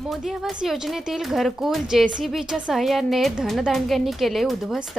मोदी आवास योजनेतील घरकुल जेसीबीच्या सहाय्याने धनदांडग्यांनी केले उद्ध्वस्त.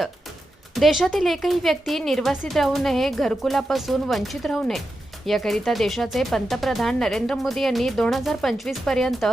देशातील एकही व्यक्ती निर्वासित राहू नये घरकुलापासून वंचित राहू नये. याकरिता देशाचे पंतप्रधान नरेंद्र मोदी यांनी दोन हजार पंचवीसपर्यंत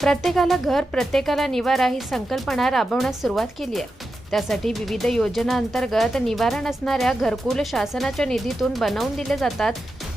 प्रत्येकाला घर प्रत्येकाला निवारा ही संकल्पना राबवण्यास सुरुवात केली आहे. त्यासाठी विविध योजना अंतर्गत निवारा नसणाऱ्या घरकुल शासनाच्या निधीतून बनवून दिले जातात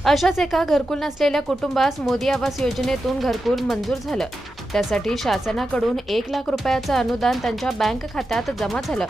अशाच एका घरकुल नसलेल्या कुटुंबास मोदी आवास योजनेतून घरकुल मंजूर झालं. त्यासाठी शासनाकडून एक लाख रुपयाचं अनुदान त्यांच्या बँक खात्यात जमा झालं.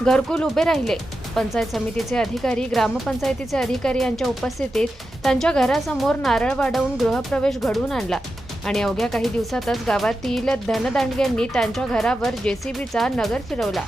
घरकुल उभे राहिले. पंचायत समितीचे अधिकारी ग्रामपंचायतीचे अधिकारी यांच्या उपस्थितीत त्यांच्या घरासमोर नारळ वाढवून गृहप्रवेश घडवून आणला. आणि अवघ्या काही दिवसातच गावातील धनदांडग्यांनी त्यांच्या घरावर जेसीबीचा नगर फिरवला.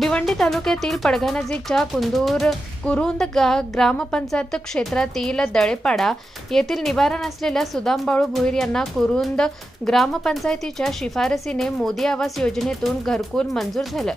भिवंडी तालुक्यातील पडघानजीकच्या कुंदूर कुरुंद गा ग्रामपंचायत क्षेत्रातील दळेपाडा येथील निवारण असलेल्या सुदाम बाळू भोईर यांना कुरुंद ग्रामपंचायतीच्या शिफारसीने मोदी आवास योजनेतून घरकुल मंजूर झालं.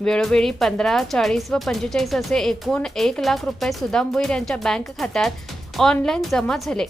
वेळोवेळी पंधरा चाळीस व पंचेचाळीस असे एकूण एक लाख रुपये सुदाम भोईर यांच्या बँक खात्यात ऑनलाईन जमा झाले.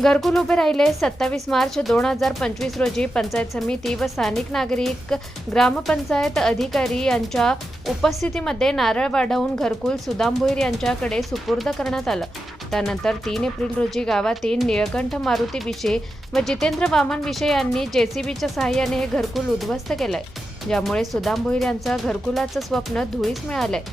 घरकुल उभे राहिले. सत्तावीस मार्च दोन हजार पंचवीस रोजी पंचायत समिती व स्थानिक नागरिक ग्रामपंचायत अधिकारी यांच्या उपस्थितीमध्ये नारळ वाढवून घरकुल सुदाम भोईर यांच्याकडे सुपूर्द करण्यात आलं. त्यानंतर तीन एप्रिल रोजी गावातील निळकंठ मारुती विषय व जितेंद्र वामन विषय यांनी जेसीबीच्या सहाय्याने हे घरकुल उद्ध्वस्त केलंय. ज्यामुळे सुदाम भोईर यांचं घरकुलाचं स्वप्न धुळीस मिळालंय.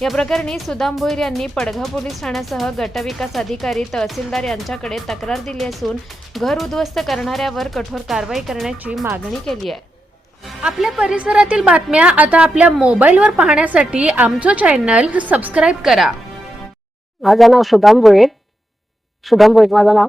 या प्रकरणी सुदाम भोईर यांनी पडघा पोलीस ठाण्यासह गटविकास अधिकारी तहसीलदार यांच्याकडे तक्रार दिली असून घर उद्ध्वस्त करणाऱ्यावर कठोर कारवाई करण्याची मागणी केली आहे. आपल्या परिसरातील बातम्या आता आपल्या मोबाईलवर पाहण्यासाठी आमचं चॅनल सबस्क्राईब करा. माझं नाव सुदाम भोईर. सुदाम भोईर माझं नाव.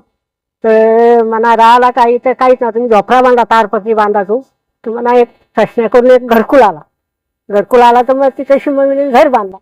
तर मला राहायला काही तर काहीच नाही तुम्ही झोपडा बांधा तारपत्री बांधा तू तर मला एक प्रश्न करून एक घरकुल आला. घरकुल आला तर मग तिच्याशी मग घर बांधला.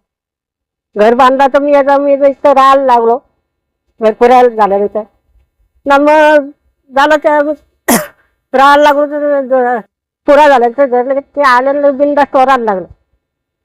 घर बांधला तर मी आता मी इथं राहायला लागलो. घर फिरायला झालं तिथं ना मग झालं त्या राहायला लागलो तर पुरा झाला. तर घर लगेच ते आलेलं बिंदा चोरायला लागलं.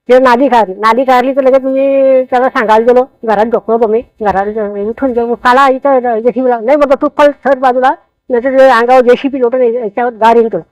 ते नादी काढली नादी काढली तर लगेच मी त्याला सांगायला गेलो. घरात झोपलो तुम्ही घरात ज- उठून जाऊ काला इथं जेसीबी नाही बघा तू पल सर बाजूला. नाही तर अंगावर जेसीबी लोटून याच्यावर गार येईल तुला.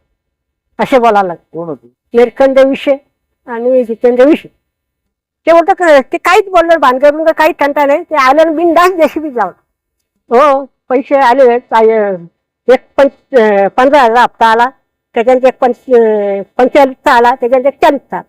असे बोलायला लागले. निरखंड विषय आणि जितेंद्र विषय. ते बोलतं का ते काहीच बोललं भानगड का काहीच ठणता नाही. ते आलं बिनधास्त जेसीबी जाऊन हो पैसे आले एक पंच पंधरा हजार हप्ता आला त्याच्यानंतर एक पंच पंचेचाळीसचा आला त्याच्यानंतर एक चाळीसचा आला.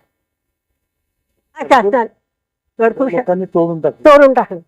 अच्छा अच्छा भरपूर लोकांनी तोडून टाकलं. चोरून टाकलं.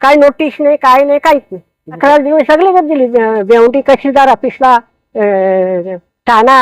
काय नोटीस नाही काय नाही काहीच नाही. अकरा दिवस सगळे दिली. अं, बेवंटी तहसीलदार ऑफिसला अं, ठाणा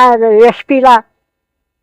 एस पीला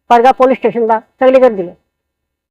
पडगा पोलीस स्टेशनला सगळीकडे दिलं.